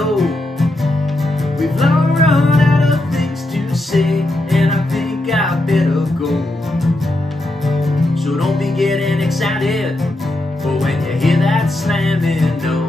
We've long run out of things to say, and I think I better go. So don't be getting excited, but when you hear that slamming door,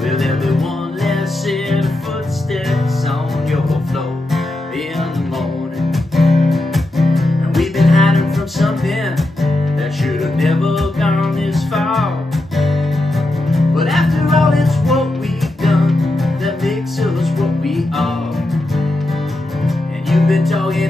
well, there'll be one less set of footsteps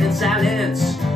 in silence.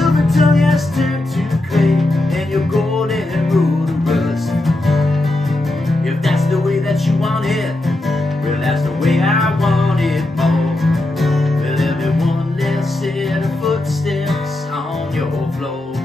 Silver tongue has turned to clay, and your golden rule to rust. If that's the way that you want it, well, that's the way I want it more. Well, there'll one less set of footsteps on your floor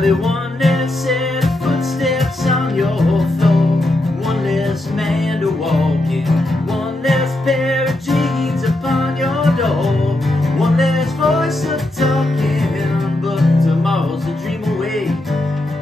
Be one less set of footsteps on your floor? One less man to walk in, one less pair of jeans upon your door, one less voice of talking. But tomorrow's a dream away,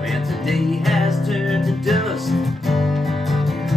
and today has turned to dust.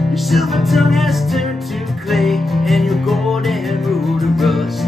Your silver tongue has turned to clay, and your golden rule to rust.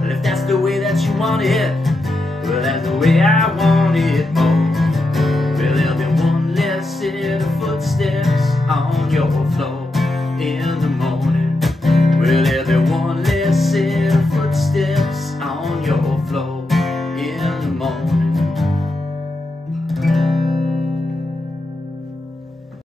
Well, if that's the way that you want it, well, that's the way I want it